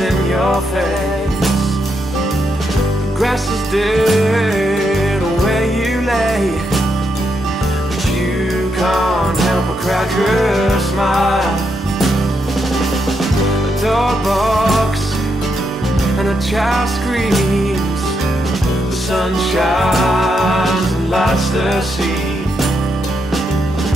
in your face. The grass is dead where you lay, but you can't help but crack a smile. A dog barks and a child screams. The sun shines and lights the sea.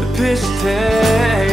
The piss takes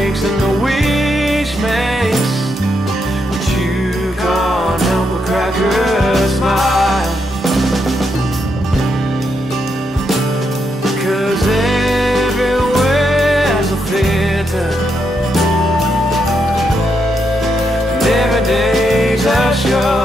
show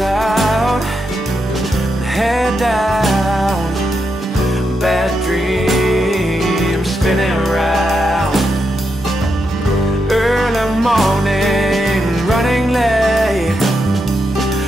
Out, head down, bad dreams spinning around. Early morning, running late,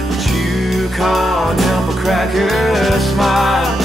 but you can't help but crack a smile.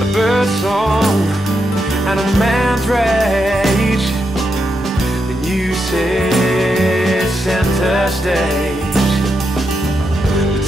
A bird song and a man's rage, and you sit center stage.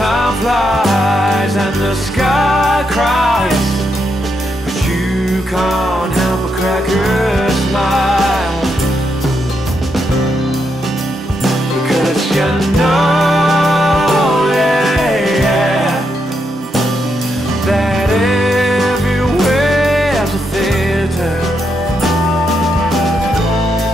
Time flies and the sky cries, but you can't help but crack a smile. Because you know,